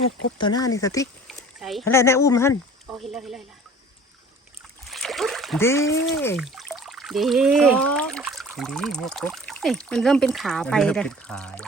นกพบตัวหน้านี่สติ๊กใส่อะไรแน่อุ้มฮันโอ้เห็นแล้วเห็นแล้วเห็นแล้วเด้เด้ดีนกพบเอ้ยมันเริ่มเป็นขาไปเลยปิดขาย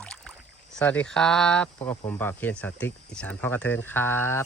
สวัสดีครับพบกับผมบ่าวเคนสติ๊กอีสานพ่อกระเทินครับ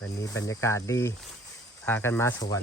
วันนี้บรรยากาศดี พากันมาสวน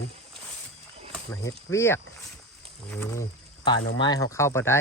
มาเฮ็ดเวียกนี่ป่าหน่อไม้เขาเข้ามาได้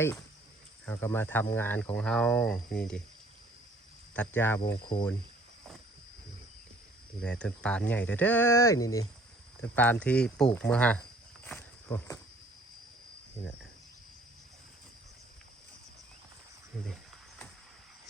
เขาก็มาทำงานของเขานี่ดิ ตัดหญ้าวงโคนดูแลต้นปาล์มใหญ่เด้อนี่นี่ต้นปาล์มที่ปลูกเมื่อฮะโอ้นี่แหละนี่ดิ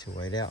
สวยแล้ว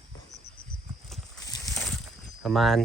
ประมาณ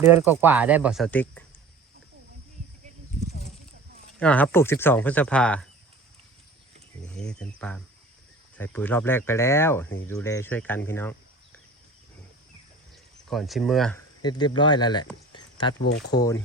เดือนกว่าๆได้บอสติกอ่าครับปลูกสิบสองพฤษภานี่ต้นปาล์ม ส่ปุ๋ยรอบแรกไปแล้ว นี่ดูแลช่วยกันพี่น้อง ก่อนชิมเมื่อเรียบร้อยแล้วแหละ ตัดวงโคน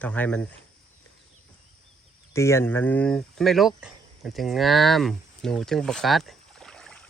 ต้องให้มัน เตียนมันไม่ลก มันจะงาม หนูจึงบกัด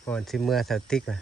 ก่อนชิมเมื่อสติกะ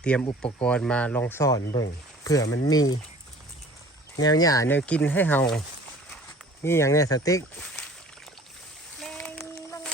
เตรียมอุปกรณ์มาลองสอนเบิ่งเผื่อมันมี แนวหญ้าแนวกินให้เฮานี่อย่างเนี้ยสติ๊ก แมงลัง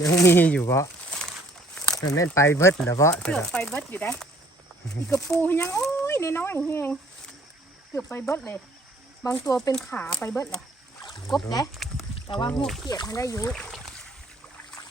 ยังมีอยู่เพราะมันแม่นไปเบิดแล้วเพราะเกือบไปเบิดอยู่ได้อีกกระปูยังโอ้ยน้อยๆแห้งเกือบไปเบิดเลย บางตัวเป็นขาไปเบิดเลยกบนะแต่ว่าหัวเขียดมันได้อยู่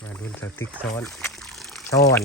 มาดูสติ๊กซ้อนซ้อน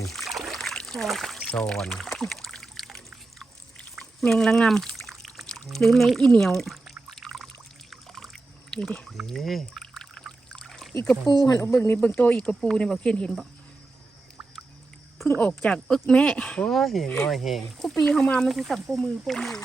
ใช่ซ้อนแมงละงำหรือแมงอีเหนียวดูดิดี อีกกระปูหันเอาเบิ่งนี่เบิ่งตัวอีกกระปูเนี่ยบอกเขียนเห็นบอกเพิ่งออกจากอึกแม่โอ้ยยังน้อยเฮงคู่ปีเข้ามามันคือสั่งปูมือปูมือ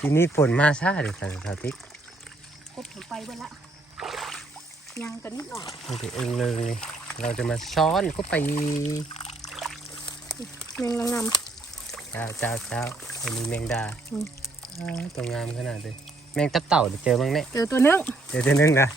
ทีนี้ฝนมาช้าเดี๋ยวสสติ๊กกบผมไปเบิ่ละยังกันนิดหน่อยนี่เดี๋ยวเองเลย เราจะมาซ้อนก็ไปแมงละงเจ้าเจ้าเจ้าอันนี้แมงดาอืมอ่าตัวงามขนาดเลย แมงตับเต่าเดี๋ยวเจอบ้างเนี่ยำเจอตัวนึง เดี๋ยวเจอนึงนะ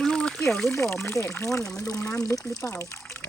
ไม่รู้ว่าเกี่ยวหรือบ่อมันแดดร้อนน่ะมันลงน้ำลึกหรือเปล่า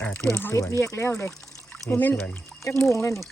อ่าเกี่มียวเขาส่เอ็วดนเรียกแล้วเลยโมเมมีนต์ส่วนจักโมงแล้วนี่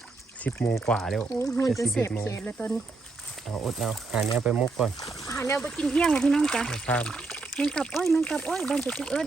สิบโมงกว่าแล้วโอ้ยมันจะจะเส11พโมงเศษเลยตอนนี้เอาอดเอาหาแนวไปมุกก่อนหาแนวไปกินเที่ยงกับพี่น้องจ้ะเดี๋ยวข้ามแมงกับอ้อยแมงกับอ้อยบ้านจะติ๊กเอิญ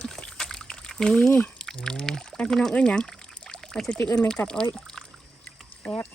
นี่อืมบ้านพี่น้องเอิญหยังบ้านจะติ๊กเอิญแมงกับอ้อยแป๊บ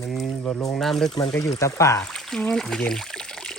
มันบ่ลงน้ำลึกมันก็อยู่ตะป่าแม่นเย็น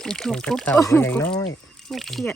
นี่หแมมงกตักุ๊บบเต่าก็ยังน้อย หมกเขียด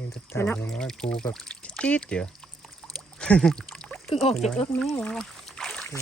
แมงตับเต่ายังน้อยปูแบบจี๊ดเดี๋ยวเพิ่งออกจากเอิญแม่แล้วว่ะ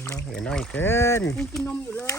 น้อยเดี๋ยวน้อยเกินยังกินนมอยู่เลย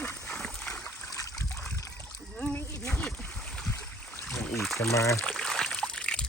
อืมแมงอิดแมงอิดจะมา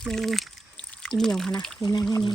มีเหนียวค่ะนะนี่นี่นี่นี่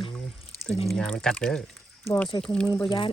ตัวนี้ยามันกัดเด้อบ่อใส่ถุงมือบอยาน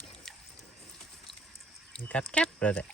กัดแก๊บเลยแหละ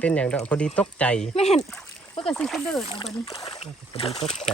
เป็นอย่างเดอกพอดีตกใจแม่นเพื่อกระซิบเดินเอาบันพอดีตกใจ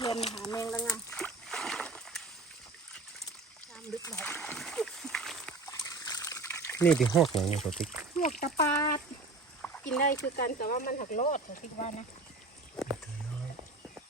เลาะเทียนหาแมงละงามน้ำลึกหลายนี่ที่หอกอย่างนี้ปกติพวกตะปาด กินได้คือกันแต่ว่ามันหักโลดคิดว่านะ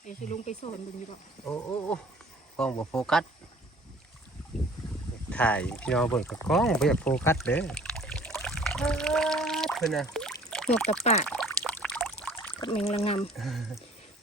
เดี๋ยวสิลุงไปสอนบึงดีกว่าโอ้โอ้โอ้กล้องบ่โฟกัสถ่ายพี่น้องเบิ่งกับกล้องบ่อยากโฟกัสเด้อเอิ้นเพิ่นน่ะพวกตะปาดกับแมงละงาม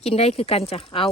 กินได้คือกันจ้ะเอา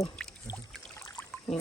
นี่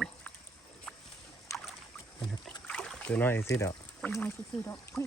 ตัวน้อยสิดอกเป็นไงซื่อๆดอกอุ๊ย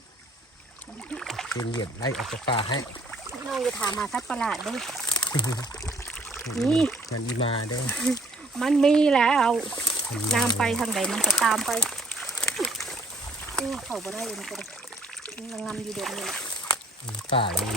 เป็นเหยียบไล่ออกจากป่าให้น้องจะถามหาสัตว์ประหลาดเด้วยนี่มันอีมาเด้อมันมีแล้วมันมาน้ำไปทางไหนมันจะตามไปโอ้เขาบ่ได้เองก็ได้มันละงามอยู่เดี๋ยวนี้แหละป่านี่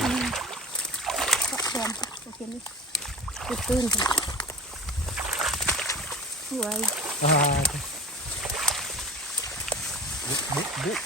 ก็แซมโอเคนี่ตื้นตื้น สิสวยอ่าบุ๊บบุ๊บบุ๊บ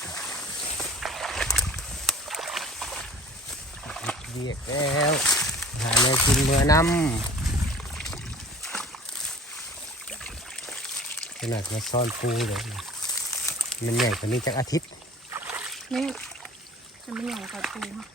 เรียกแล้ว หาแนวกินเมื่อนำขนาดมาซ่อนปูเลย มันใหญ่กว่านี้จากอาทิตย์ นี่จะไม่ใหญ่กว่าปูเนาะ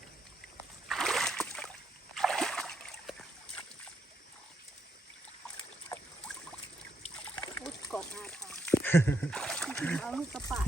เอาลูกกระปาด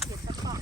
เขียดกระปาด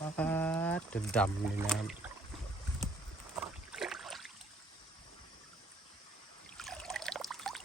ปาดจนดำในน้ำ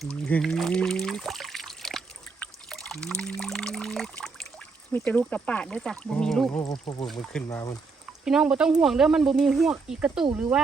อีดอีดมีแต่ลูกกระปาดเด้อจ้ะบ่มีลูกโอ้โหโอ้โหมันขึ้นมามันพี่น้องบ่ต้องห่วงเด้อมันบ่มีห่วงอีกกระตู่หรือว่า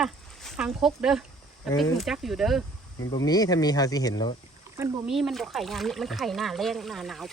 คางคกเด้อแต่เป็นหูจักอยู่เด้อ มันบ่มีถ้ามีเฮาสิเห็นแล้วมันบ่มีมันบ่ไข่ยามนี้มันไข่หน้าแรงหน้าหนาว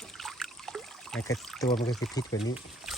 มันก็ตัวมันก็สิพิษกว่านี้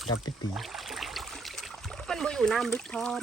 ดำปิดปีมันบ่อยู่น้ำลึกพร้อม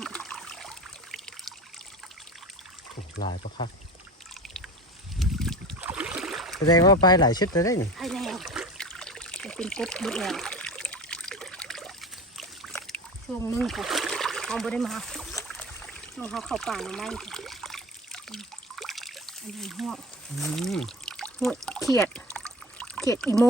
โอ้หลายปะครับแสดงว่าไปหลายชุดแล้วได้นี่ไข่แล้วมันเป็นกบหมดแล้วช่วงหนึงค่ะเอาบ่ได้มาน้องเขาเข้าป่าหน่อไม้ค่ะอืม อันนี้ห่วงอืมห่วงเขียด เขียดอีโม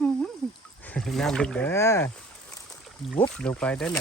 อืมน้ำลึกเด้อวุบลงไปได้ไหน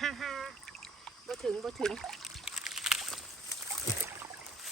ฮ่าฮ่าบ่ถึงบ่ถึง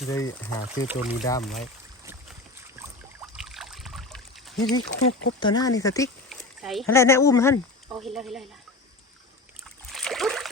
ได้หาซื้อตัวมีด้ามไว้ นี่นี่ครบครบตัวหน้านี่สติ๊ก ใส่อะไรแน่อุ้มฮันโอ้เห็นแล้วเห็นแล้วเห็นแล้ว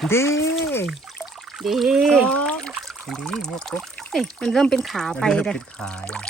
เด้เด้ดีหัวกบเอ้ยมันเริ่มเป็นขาไปอันนี้เลยเป็นขาอะ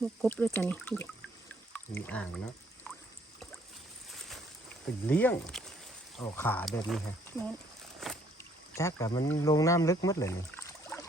ลูกกบด้วยจ้ะนี่ดิมีอ่างเนาะเป็นเลี้ยงเอาขาแบบนี้ฮะแม่นจักอะมันลงน้ำลึกหมดเลยนี่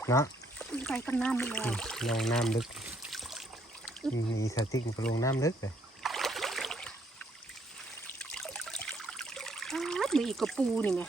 เนาะไปกันน้ำไปแล้วลงน้ำลึกมีสติ๊กมันก็ลงน้ำลึกเลย อ้าวมีอีกกระปูนี่ไง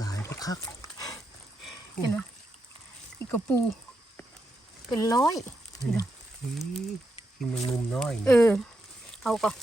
หลายพวกคักเห็นไหมอีกกระปู เป็นร้อยนี่กินแมงมุมน้อยเออ เอาก่อน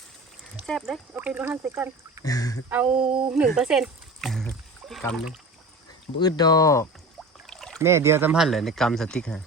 แซ่บเด้อเอาเป็นกระหันใส่กัน เอาหนึ่งเปอร์เซ็นต์กำนึงบืดดอก แม่เดียวตำหันเลยในกำสติ๊กฮะ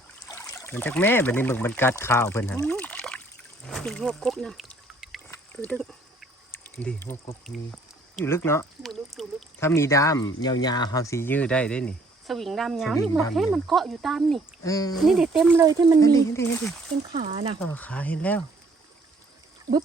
มันจากแม่แบบนี้มึงมันกัดข้าวเพิ่นฮะถึงหัวกบนะตัวดึงดีหัวกบมี อยู่ลึกเนาะอยู่ลึกอยู่ลึกถ้ามีด้ามยาวๆเฮาสิยืดได้ได้นี่ สวิงดำยาวสวินี่งมันดำให้มันเกาะอยู่ตามนี่ เออนี่เด็ดเต็มเลยที่มันนั่นมีดินั่นดินั่นดิเป็นขาน่ะอ๋อขาเห็นแล้วบึ๊บ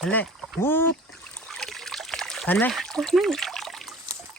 นั่นแหละวูบทันไหมโอ้ยไม่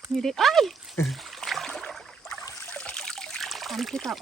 อยู่ดิเอ้ยอันที่เก่า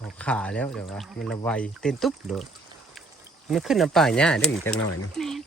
ออกขาแล้วเดี๋ยววะมันละไวเต้นตุ๊บโดดมันขึ้นน้ำป่าหญ้าได้หนิจังหน่อยนึงแม่น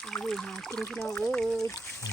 เอาอยู่หา กินที่เราเว้ย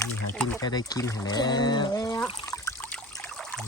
นี่หากินก็ได้กินหั่นแหล้แก่วแล้ว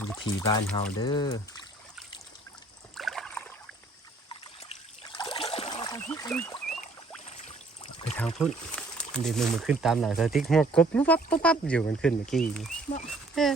วิถีบ้านเฮาเด้อเอาไปที่อันไปทางพุ่นเดี๋ยวมึงมันขึ้นตามหลังสติ๊กหัวกบปุ๊บปั๊บปุ๊บปั๊บอยู่มันขึ้นเมื่อกี้นี่เนาะเออ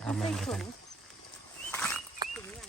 เอามันใส่ไปถุทันงถุงใหญ่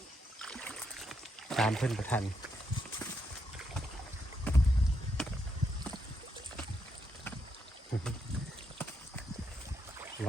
ตามเพิ่นไปทัน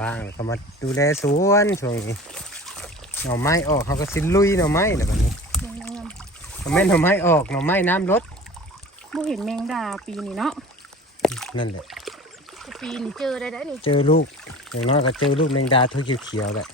ว่างแล้วก็มาดูแลสวนช่วงนี้หน่อไม้ออกเขาก็สิลุยหน่อไม้แล้วแบบนี้งามหน่อไม้หน่อไม้ออกหน่อไม้น้ำลดๆบ่เห็นแมงดาปีนี้เนาะนั่นแหละปีนี้เจอได้ได้นี่เจอลูกอย่างน้อยก็เจอลูกแมงดาทั่วเขียวๆแหละ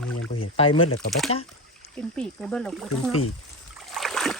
นี่ยังไ่เห็นไปมืดเลยก็บ่จ้าเป็นปีกไปเบิ่งหรอกบ่เป็นต้องปีก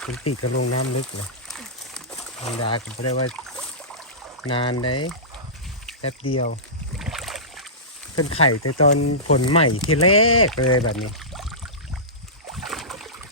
เป็นปีกก็ลงน้ำลึกเลยแมงดาก็ไม่ได้ว่า นานได้แป๊บเดียวเป็นไข่แต่ตอนผลใหม่ที่แรกเลยแบบนี้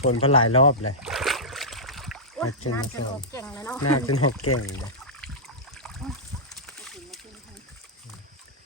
ผลพอหลายรอบเลยโอ๊ยเจอน้ำเจจะอออกแก่งแล้วเนาะหน้าจนหกแก่งเลย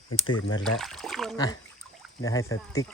มันตื่นมาแล้วชวนอะเดี๋ยวให้สติ๊ก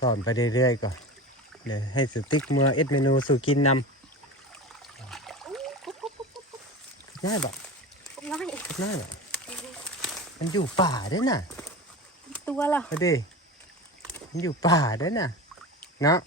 สอนไปเรื่อยๆก่อน เดี๋ยวให้สติ๊กเมื่อเอ็ดเมนูสู่กินนำง่ายแบบ น้อยง่ายแบบมันอยู่ป่าด้วยน่ะ ตัวละเอาดิมันอยู่ป่าด้วยน่ะ เนาะ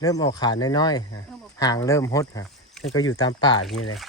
เริ่มออกขาน้อยๆฮะห่างเริ่มหดค่ะมันก็อยู่ตามป่าอย่างนี้เลย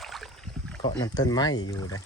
เกาะน้ำต้นไม้อยู่เลย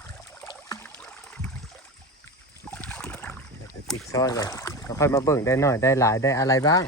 เดี๋ยวสติ๊กซ่อนเลยแล้วค่อยมาเบิ่งได้หน่อยได้หลายได้อะไรบ้าง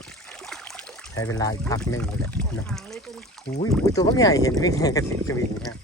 ช้เวลาอีกพักหนึ่งเลยแหละออกเนาะหางเลยตัวนี้อุ้ยอุ้ยตัวบักใหญ่เห็นวิ่งกระติกกระวิ่งครับ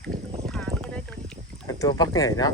หางก็ได้ตัวนี้ เป็น ตัวบักใหญ่เนาะ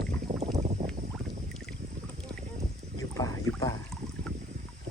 อยู่ป่าอยู่ป่า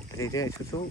ไปเรื่อยๆสู้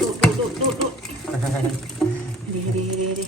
ดูดูดูดูดูๆดีดีดีดี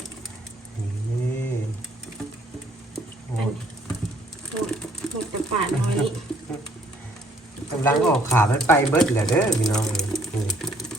นี่โอ้ยดูดูจะปาดน้อยนี่กำลังออกขามันไปเบิดแหละเด้อพี่น้องนี่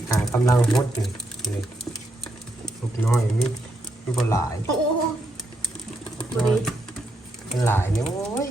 หากำลังฮดนี่นี่ลูกน้อยนี่มันบ่หลายโอ้โหลูกตัวน้อยนี้มันหลายนี่โอ้ย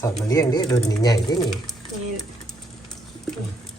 สอดมาเลี้ยงดิดุนนี่ใหญ่ดินี่นี่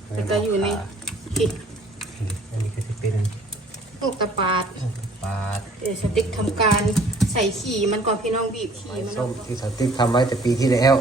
แต่ก็อยู่ในอีกอันนี้ก็จะเป็นลูกตะปาดปลาเดี๋ยวสติ๊กทำการใส่ขี่มันก่อนพี่น้องบีบขี่มันส้มที่สติ๊กทำไว้แต่ปีที่แล้ว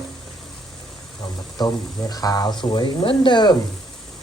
เอามาต้มเนื้อขาวสวยเหมือนเดิม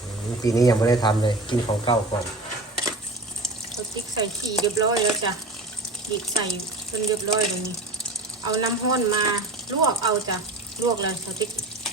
อืมปีนี้ยังไม่ได้ทำเลย กินของเก่าก่อนสติ๊กใส่ขี่เรียบร้อยแล้วจ้ะบีบใส่จนเรียบร้อยแบบนี้ เอาน้ำห้อนมาลวกเอาจ้ะลวกแล้วสติ๊ก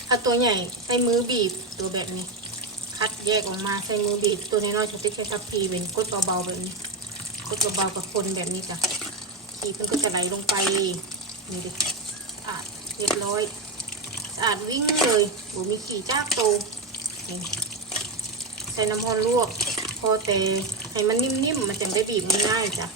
ถ้าตัวใหญ่ใช้มือบีบตัวแบบนี้ คัดแยกออกมาใช้มือบีบตัวน้อยๆสติ๊กใช้ทัพพีเป็นกดเบาๆแบบนี้กดเบาๆกับคนแบบนี้จ้ะขี่มันก็จะไหลลงไปนี่ดิสะอาดเรียบร้อยสะอาดวิ่งเลยโอ้มีขี่จ้ากโตใส่น้ำร้อนลวกพอแต่ให้มันนิ่มๆมันจะได้บีบมันง่ายจ้ะ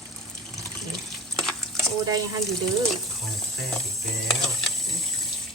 โอ้ได้ฮันอยู่เด้อของแซ่บอีกแล้ว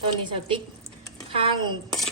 ตอนนี้สติ๊กข้าง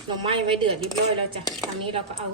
หน่อไม้ไว้เดือดเรียบร้อยแล้วจ้ะทางนี้เราก็เอา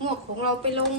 หมวกของเราไปลง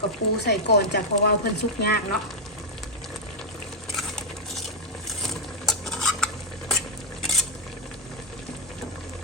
กับปูใส่ก่อนจ้ะเพราะว่าเพิ่นซุกยากเนาะ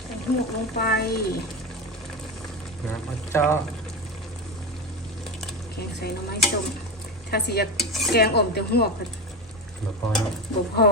ใส่หมวกลงไปน้ำมันเจาะแกงใส่หน่อไม้ส้ม ถ้าสิอยากแกงอ่อมแต่หัวกก็มาพอเนาะบ่พอ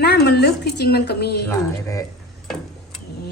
หน้ามันลึกที่จริงมันก็มีอหลายู่ยเลยนี่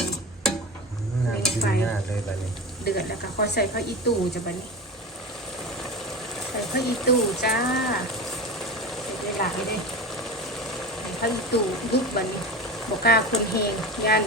อืมน่ากินมากเลยแบบนี้เดือดแล้วก็ค่อยใส่ข้าวอีตู่จ้ะบัดนี้ ใส่ข้าวอีตู่จ้าใส่ไปหลายเลยใส่ข้าวอีตู่ยุบบัดนี้บกล้าคนเฮงยัน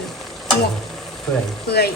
หมวกเพื่อนเปื่อย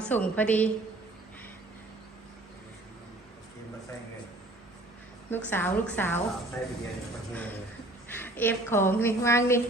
มาส่งพอดีกินมาใส่เงินลูกสาวลูกสาวใส่ไปเดียวมาเงินเอฟของนี่ว่างนี่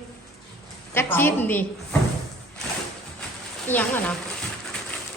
จักชิดนี่อิหยังอะนะ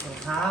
รองเท้า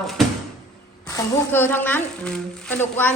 ของลูกเธอทั้งนั้นอืมกระดกวัน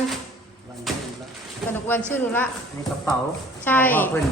วันนี้ละกระดกวันชื่อหนูละมีกระเป๋าใช่เพราะว่าเพิ่น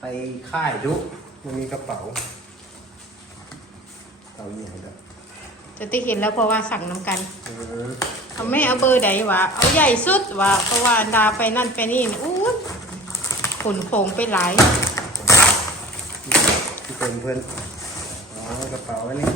ไปค่ายดุมันมีกระเป๋าเอาเนี่ยเด้อ จะติเห็นแล้วเพราะว่าสั่งน้ำกันเออเขาไม่เอาเบอร์ใดวะเอาใหญ่สุดวะเพราะว่าดาไปนั่นไปนี่นี่อู้ยขนโผงไปหลายที่เป็นเพื่อนอ๋อกระเป๋าอันนี้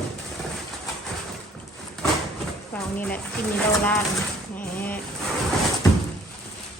เรานี่แหละที่มีเราล้านแหม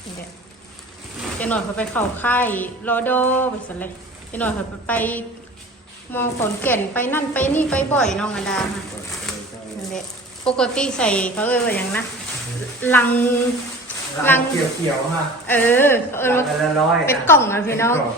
นี่แหละจะหน่อยเขาไปเข้าค่ายรอดอไปสันเลยจะหน่อยเขาไปมองขอนแก่นไปนั่นไปนี่ไปบ่อยน้องอดาค่ะ นั่นแหละปกติใส่เขาเอ่ยว่าอย่างนะลังรังเขียวๆฮะเออเขาเอ่ยว่ารังละร้อยเป็นกล่องอะพี่น้อง เป็กล่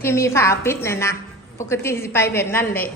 ที่มีฝาปิดน่ะนะ ปกติสิไปแบบนั่นเลย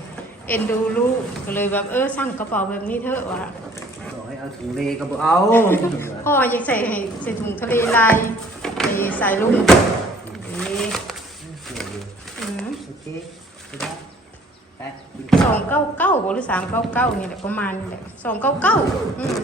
เอ็นดูลูกก็เลยแบบเออสั่งกระเป๋าแบบนี้เถอะวะบอกให้เอาถุงเลก็บอกเอาพ่ออยากใส่ให้ใส่ถุงทะเลลายใส่สายลุ่มนี่อืมโอเคไปได้ ไปกินสองเก้าเก้าหรือสามเก้าเก้านี่แหละประมาณนี่แหละสองเก้าเก้าอืม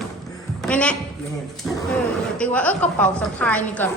ไม่แน่ไม่เห็นเออตือว่าเออกระเป๋าสะพายนี่ก็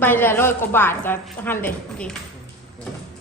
ใบละร้อยกว่าบาทก็หันเลยดิ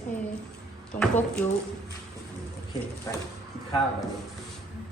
เออตรงปกอยู่โอเคไปกินข้าวกัน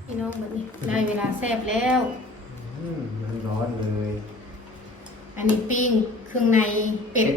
พี่น้องแบบนี้ได้เวลาแซ่บแล้ว อืมมันร้อนเลยอันนี้ปิ้งเครื่องในเป็ด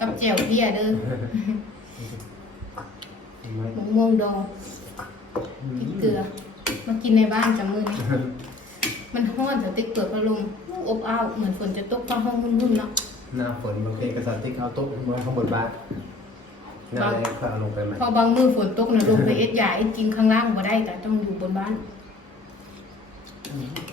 กับแจ่วเพียเด้อเห็นไห มหมูม่วงดองพริกเกลือ มากินในบ้านจำมือนี้มันห้อนแต่ติ๊กเปิดพัดลมอบอ้าวเหมือนฝนจะตกฟ้าห้องวุ่นๆเนาะหน้าฝนโอเคกระสานติ๊กเอาโต๊ะไว้ข้างบนบ้านหน้าแรงก็เอาลงไปใหม่พอบางมือฝนตกนะลงไปเอ็ดยาเอ็ดกินข้างล่างบ่ได้แต่ต้องอยู่บนบ้าน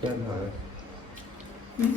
เจ้าหน่อยอืม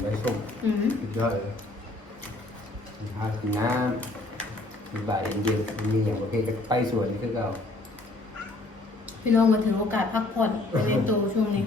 ไม่ส่งอืมสุดยอดเลยกินข้าวกินน้ำกิน บ่ายเย็นๆมีอย่างประเภทก็ไปสวนนี่คือเก่าพี่น้องมาถึงโอกาสพักผ่อนไปในตัวช่วงนี้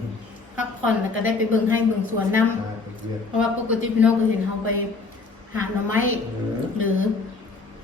พักผ่อนแล้วก็ได้ไปเบิ่งให้เบิ่งสวนน้ใช่ไปเยอะำเพราะว่าปกติพี่น้องก็เห็นเขาไปหาหน่อไม้อืมหรือ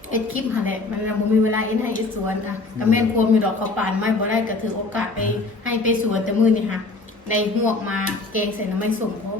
เอ็ดคลิปหาแหละมันเราบ่มีเวลาเอ็ดให้เอ็ดสวนอะก็แม่นควรมีดอกเขาปานไม้บ่ได้ก็ถือโอกาสไปให้ไปสวนแต่มื้อนี้ค่ะได้หวกมาแกงใส่หน่อไม้ส้มพร้อม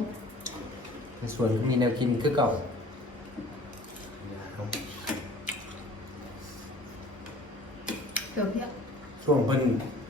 ในสวนก็มีแนวกินคือเก่า เดี๋ยวเพียกช่วงเพิ่น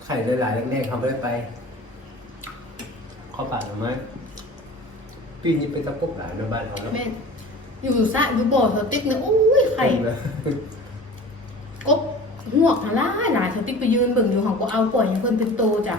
ไข่หลายๆแรกๆเขาไม่ได้ไปเข้าป่าหรือไม่ปีนี้เป็นตะกบหลายในบ้านเขาแล้วแม่นอยู่สระอยู่บ่อสติ๊กเนี่ยโอ้ยไข่ เลยกบหวกหาหลายหลายสติ๊กไปยืนเบิ่งอยู่เขาก็เอาปล่อยให้เพิ่นเป็นโตจ้ะ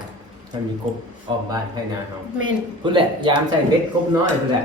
ถ้ามีกบอ้อมบ้านให้นาเขาแม่น พุ่นแหละ ยามใส่เบ็ดกบน้อยพุ่นแหละ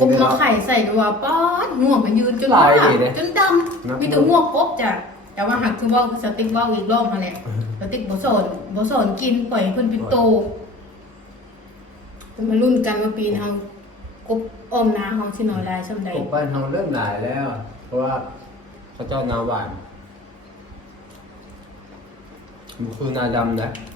กบมาไข่ใส่ดูว่าป๊อดหวกมันยืนจนหลายว่าเนี่ยจนดำมีแต่หวกกบจ้ะ แต่ว่าหักคือเว่าสติ๊กเว่าอีกรอบมาแหละสติ๊กบ่สอนบ่สอนกินปล่อยให้เพิ่นเป็นโตจะมารุ่นกันว่าปีนเฮากบอ้อมนาเฮาสิน้อยลายซำใดกบบ้านเขาเริ่มหลายแล้ว เพราะว่าเขาเจ้านาหวานมันคือนาดำนะ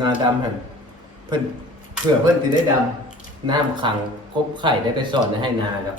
นาดำหันเพิ่นเผื่อเพิ่นจะได้ดำน้ำขังกบไข่ได้ไปสอนให้นาแล้ว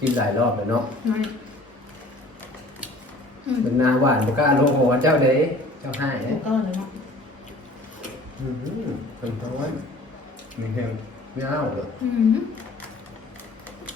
กินหลายรอบแล้วเนาะ ไม่อื มเป็นนาหวานบ่กล้าลงหัวเจ้าเด้เจ้าให้เด้ก็เลยเนาะอืมเป็นทั้งวันนี่เฮงไม่เอาเลยอืม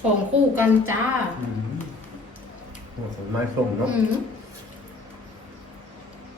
ของคู่กันจ้า อืมโอ้ผลไม้ส่งเนาะ อืม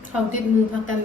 เขาติดมือพักกัน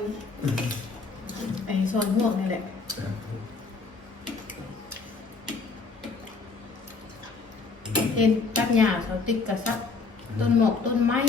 ไอ้ซอนห่วงนี่แหละ เห็นตัดหญ้าเขาติดกระซัก ต้นหมอกต้นไม้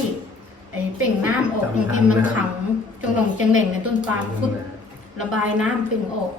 ไอ้เป่งน้ำออกบางทีมันขังจงหลงจังแหล่งในต้นปาล์มฟุดระบายน้ำเป่งออก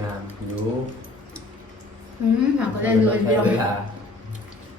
งามอยู่อืมหาก็ได้เลยเดียวเวลา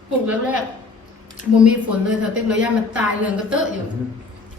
ปลูกแรกๆมันมีฝนเลยสเต็กระยะมันตายเรืองก็เตอะอยู่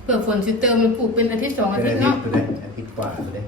เผื่อฝนสิเติมมันปลูกเป็นอาทิตย์สองอาเป็นทิตอาย์ทิตเนาะย์ไปเลยอาทิตย์กว่าไปเลย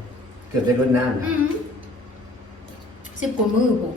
เกือบได้รดน้ำนะอืมสิบกว่ามือปลูก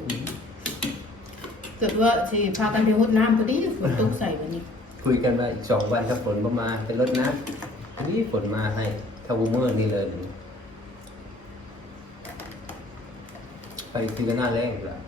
เกิดว่าสิพากันไปหดน้ำพอดีฝนตกใส่วันนี้ คุยกันว่าอีกสองวันถ้าฝนประมาณเป็นรดน้ำอันนี้ฝนมาให้ถ้าบูมเมอร์นี่เลย ไปคือกันหน้าแรงแล้ว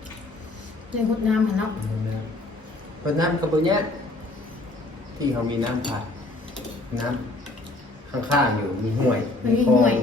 เลยหดน้ำหันเนาะรดน้ำกับปุญญะที่เขามีน้ำผ่านน้ำข้างๆอยู่มีห่วยมันมีคลองห่วย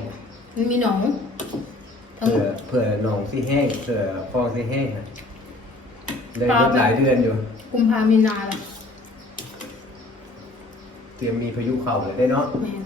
มันมีหนองทั้งเผื่อเผื่อหนองที่แห้งเผื่อคลองที่แห้งฮะ เลยรดหลายเดือนอยู่ กุมภามีนาละเตรียมมีพายุเข่าเลยได้เนาะแม่น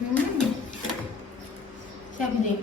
อืมแซ่บดี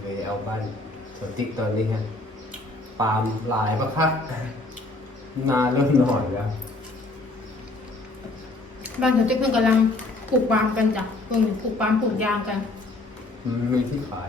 เลยเอาบ้านสวนติ๊กตอนนี้ฮะปาล์มหลายประคักนาเริ่มหน่อยแล้วบ้านเขาจะเพิ่งกำลังปลูกปาล์มกันจ้ะเพิ่งปลูกปาล์มปลูกยางกันมันมีที่ขาย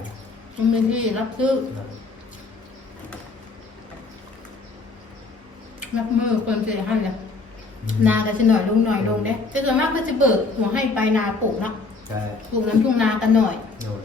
มันมีที่รับซื้อรับ มือคนเสียหันแหละนาก็จะหน่อยลงหน่อยลงเด้แต่ส่วนมากก็จะเบิกหัวให้ไปนาปลูกเนาะใช่ปลูกน้ำทุ่งนากันหน่อยหน่อย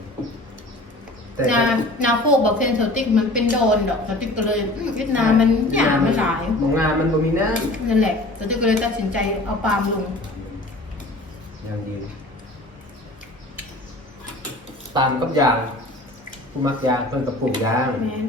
แต่นานาโคกบอกเซนเซอร์ติกมันเป็นโดนดอกเซอร์ติกก็เลยอืมเวียดนามมันหยามันหลายมองงานมันบ่มีน้นั่นแหละเซอร์ติกก็เลยตัดสินใจเอาปาล์มลงำอย่างดีตามกับยางผู้มักยางเพิ่นกับปลูกยาง แม่น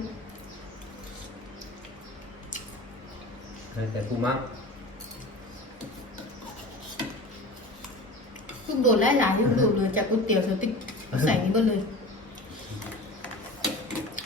แต่ผู้มักทุกโดดหลายหลายทุกโดดเลยจากก๋วยเตี๋ยวเซอร์ติกใส่นี่ก็เลย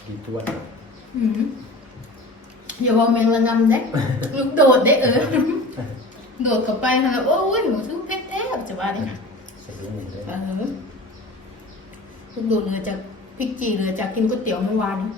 ดีตัวอืมอย่าว่าแมงละงำเด้ลูกโดดได้เออ โดดเข้าไปแล้วโอ้ยหนูซื้อเพชรแทบจะว่าได้ไงใส่ลูกหมูเลยเออลูกโดดเรือจากพริกจีเรือจากกินก๋วยเตี๋ยวเมื่อวานนี้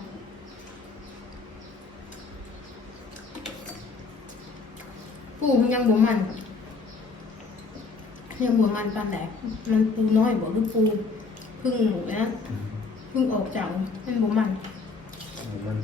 ปูมันยังบ่มันยังบ่มันปานไหนมันปูน้อยบ่หรือปูเพึ่งนะเพึ่งออกจากมันบ่มันหมูมัน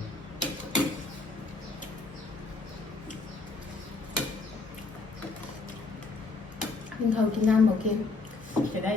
กินข้าวกินน้ำบอกเคนจะได้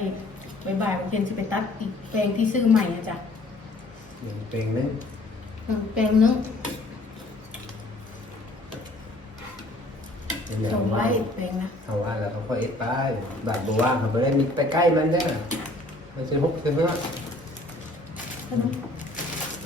บ่ายๆบอกเคนจะไปตัดอีกแปลงที่ซื้อใหม่อะจ้ะหนึ่งเพลงนึงอืมแปลงนึง เป็นอย่างจงไว้ว่าแปลงนะเขาว่าแล้วเขาก็เอ็ดไปแบบบัว่างเขาไปได้มีไปใกล้มันได้อมันจะฮุกใช่ไหมวะใช่ไหม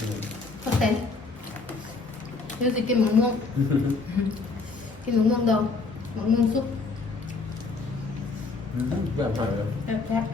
อืมข้าวแตนเดี๋ยวจะกินมะม่วงกินมะม่วงดองมะม่วงซุปอืมแบบหอยเลยแซ่บ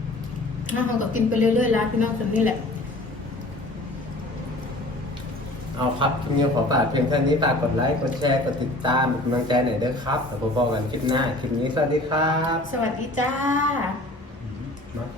ๆถ้าเราก็กินไปเรื่อยๆแล้วพี่น้องส่วนนี้แหละ เอาครับทีนี้ขอฝากเพียงเท่านี้ฝากกดไลค์กดแชร์กดติดตามเป็นกำลังใจหน่อยเด้อครับแล้วพบกันคลิปหน้าคลิปนี้สวัสดีครับ สวัสดีจ้า เนาะ